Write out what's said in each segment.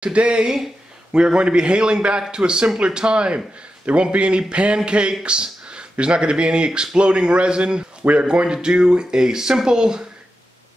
Today, we are going to be hailing back to a simpler time. There won't be any pancakes. There's not going to be any exploding resin. We are going to do a simple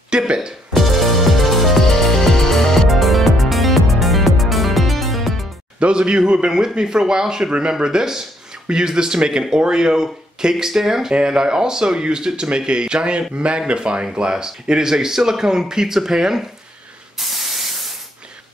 dip it. Those of you who have been with me for a while should remember this. We use this to make an Oreo cake stand and I also used it to make a giant magnifying glass. It is a silicone pizza pan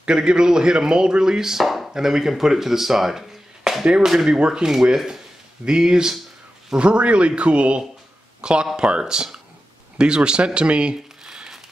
Gonna give it a little hit of mold release and then we can put it to the side. Today we're gonna be working with these really cool clock parts. These were sent to me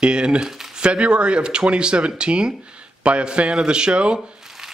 in February of 2017 by a fan of the show,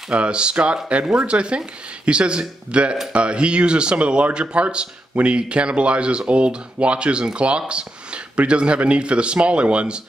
uh, Scott Edwards, I think. He says that uh, he uses some of the larger parts when he cannibalizes old watches and clocks, but he doesn't have a need for the smaller ones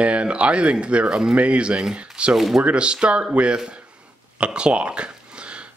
and I think they're amazing. So we're gonna start with a clock.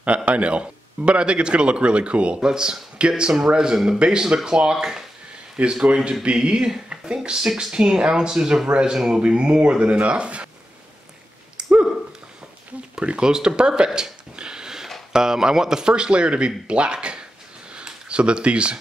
I, I know, but I think it's gonna look really cool. Let's get some resin. The base of the clock is going to be, I think 16 ounces of resin will be more than enough. Woo! Pretty close to perfect. Um, I want the first layer to be black so that these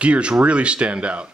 gears really stand out.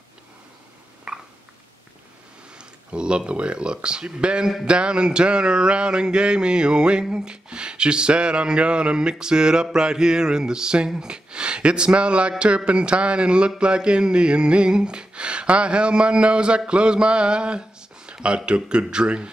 Love the way it looks. She bent down and turned around and gave me a wink. She said, I'm gonna mix it up right here in the sink. It smelled like turpentine and looked like Indian ink. I held my nose, I closed my eyes. I took a drink.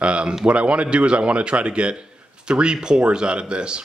Um, what I wanna do is I wanna try to get three pours out of this.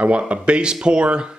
I want a base pour,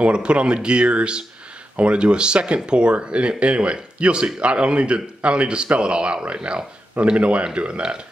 I wanna put on the gears, I want to do a second pour. Anyway, you'll see. I don't need to. I don't need to spell it all out right now. I don't even know why I'm doing that.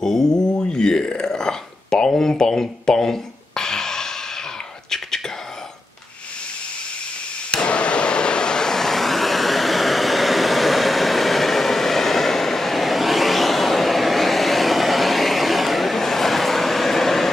Oh yeah, boom, boom, boom. Ah, chicka chicka.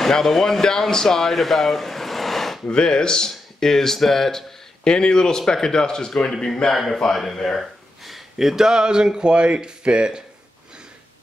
Now the one downside about this is that any little speck of dust is going to be magnified in there. It doesn't quite fit,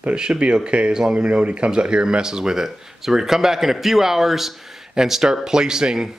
but it should be okay as long as nobody comes out here and messes with it. So we're gonna come back in a few hours and start placing,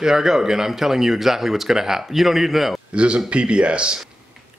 there I go again, I'm telling you exactly what's gonna happen. You don't need to know. This isn't PBS.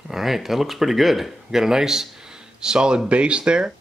All right, that looks pretty good. We got a nice solid base there.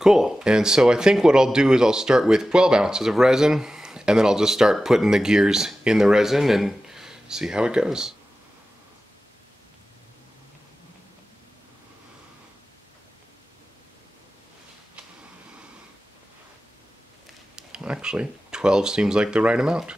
Cool, and so I think what I'll do is I'll start with 12 ounces of resin and then I'll just start putting the gears in the resin and see how it goes. Actually, 12 seems like the right amount.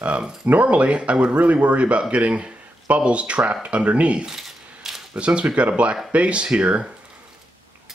Um, normally, I would really worry about getting bubbles trapped underneath. But since we've got a black base here,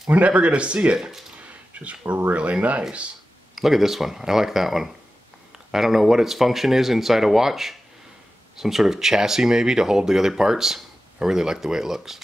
we're never going to see it, which is really nice. Look at this one. I like that one. I don't know what its function is inside a watch. Some sort of chassis maybe to hold the other parts. I really like the way it looks.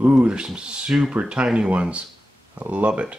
Ooh, there's some super tiny ones. I love it.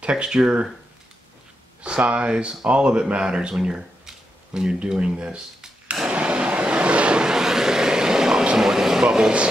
Texture, size, all of it matters when you're when you're doing this. Some more of these bubbles.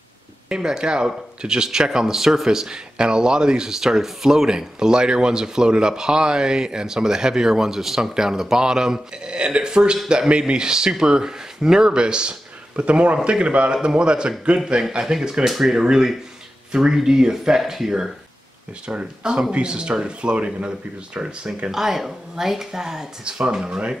Came back out to just check on the surface and a lot of these have started floating. The lighter ones have floated up high and some of the heavier ones have sunk down to the bottom. And at first that made me super nervous, but the more I'm thinking about it, the more that's a good thing. I think it's gonna create a really 3D effect here. They started, oh. some pieces started floating and other pieces started sinking. I like that. It's fun though, right?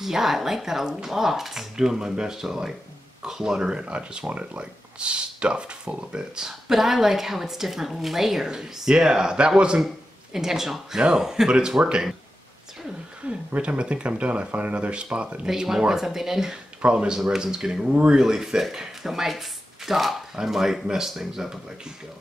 Yeah, I like that a lot. I'm doing my best to like clutter it. I just want it like stuffed full of bits. But I like how it's different layers. Yeah, that wasn't intentional. No, but it's working. it's really cool. Every time I think I'm done, I find another spot that, that needs you want more. to put something in. The problem is the resin's getting really thick. So might stop. I might mess things up if I keep going.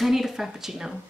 I need a frappuccino.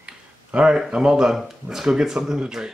All right, I'm all done. Let's go get something to drink.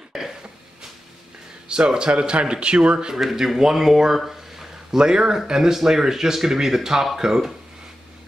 So it's had a time to cure. We're gonna do one more layer, and this layer is just going to be the top coat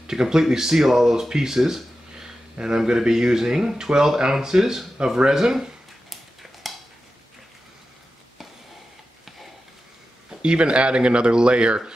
to completely seal all those pieces. And I'm going to be using 12 ounces of resin. Even adding another layer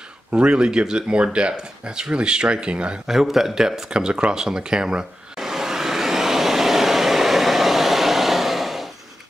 really gives it more depth. That's really striking. I, I hope that depth comes across on the camera.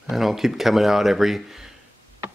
And I'll keep coming out every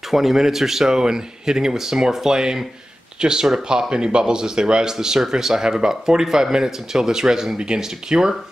20 minutes or so and hitting it with some more flame just sort of pop any bubbles as they rise to the surface. I have about 45 minutes until this resin begins to cure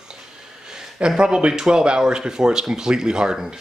and probably 12 hours before it's completely hardened.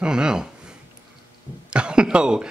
Oh no. Oh no.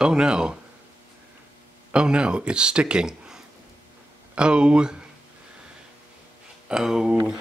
Oh no. Oh no, it's sticking. Oh. Oh.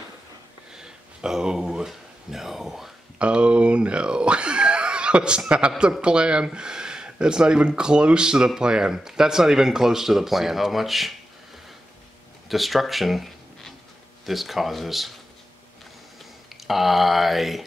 Oh no. Oh no. That's not the plan. That's not even close to the plan. That's not even close to the plan. See how much destruction this causes. I.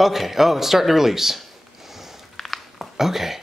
okay, oh, it's starting to release. Okay.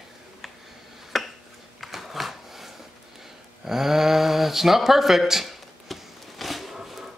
Uh, it's not perfect.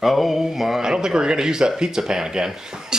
Oh my. I don't think we're going to use that pizza pan again.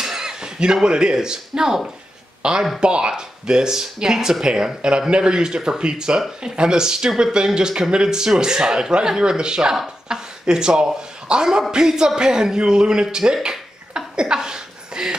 you know what it is? No. I bought this Yeah. pizza pan and I've never used it for pizza and this stupid thing just committed suicide right here in the shop. It's all, I'm a pizza pan, you lunatic!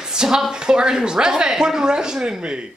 Stop pouring resin. Stop putting resin in me!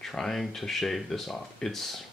Trying to shave this off. It's,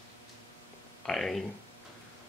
I mean,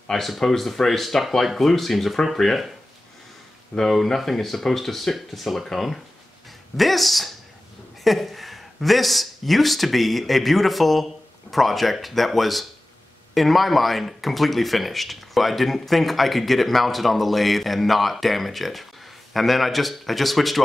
I suppose the phrase stuck like glue seems appropriate, though nothing is supposed to stick to silicone. This This used to be a beautiful project that was, in my mind, completely finished. I didn't think I could get it mounted on the lathe and not damage it. And then I just, I just switched to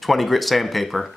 120 grit sandpaper.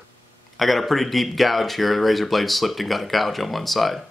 I got a pretty deep gouge here. The razor blade slipped and got a gouge on one side.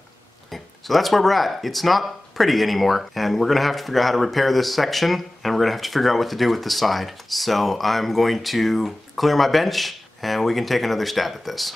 So that's where we're at. It's not pretty anymore. And we're gonna have to figure out how to repair this section and we're gonna have to figure out what to do with the side. So I'm going to clear my bench and we can take another stab at this.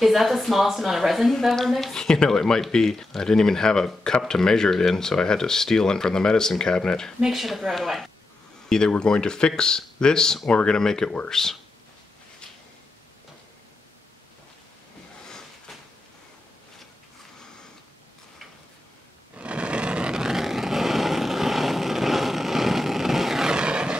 Is that the smallest amount of resin you've ever mixed? You know, it might be, I didn't even have a cup to measure it in, so I had to steal it from the medicine cabinet. Make sure to throw it away. Either we're going to fix this or we're going to make it worse.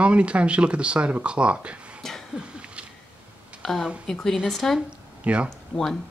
How many times do you look at the side of a clock? Uh, including this time? Yeah? One.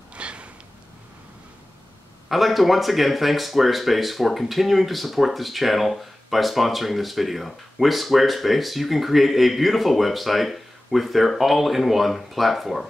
I'd like to once again thank Squarespace for continuing to support this channel by sponsoring this video. With Squarespace, you can create a beautiful website with their all-in-one platform.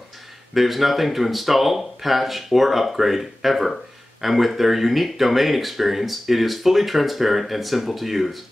There's nothing to install, patch, or upgrade ever. And with their unique domain experience, it is fully transparent and simple to use.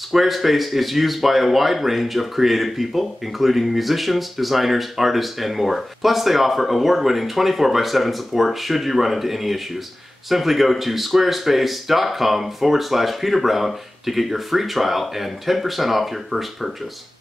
Squarespace is used by a wide range of creative people, including musicians, designers, artists, and more. Plus they offer award-winning 24 x 7 support should you run into any issues. Simply go to squarespace.com forward slash Peter Brown to get your free trial and 10% off your first purchase.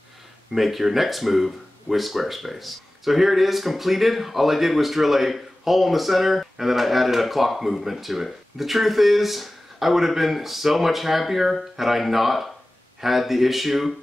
Make your next move with Squarespace. So here it is completed. All I did was drill a hole in the center and then I added a clock movement to it. The truth is, I would have been so much happier had I not had the issue,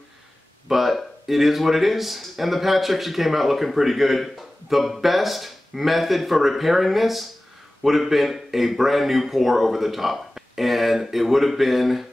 but it is what it is. And the patch actually came out looking pretty good. The best method for repairing this would have been a brand new pour over the top. And it would have been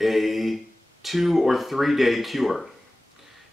a two or three day cure.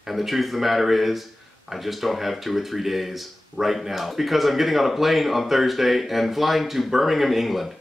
And the truth of the matter is, I just don't have two or three days right now. Because I'm getting on a plane on Thursday and flying to Birmingham, England.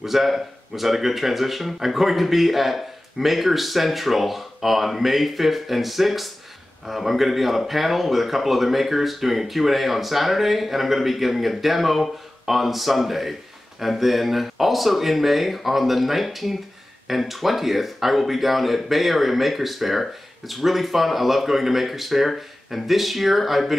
Was that, was that a good transition? I'm going to be at Maker Central on May 5th and 6th. Um, I'm going to be on a panel with a couple other makers doing a Q&A on Saturday, and I'm going to be giving a demo on Sunday. And then also in May, on the 19th and 20th, I will be down at Bay Area Makers Faire. It's really fun. I love going to Makers Faire. And this year, I've been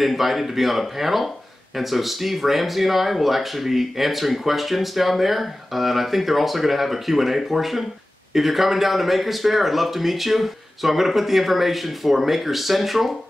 invited to be on a panel. And so Steve Ramsey and I will actually be answering questions down there. Uh, and I think they're also going to have a Q&A portion. If you're coming down to Makers Faire, I'd love to meet you. So I'm going to put the information for Makers Central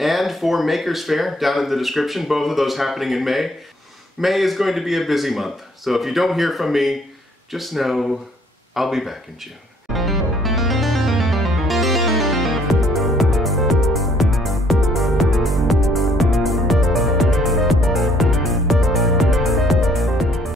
and for Makers Faire down in the description, both of those happening in May. May is going to be a busy month, so if you don't hear from me, just know I'll be back in June.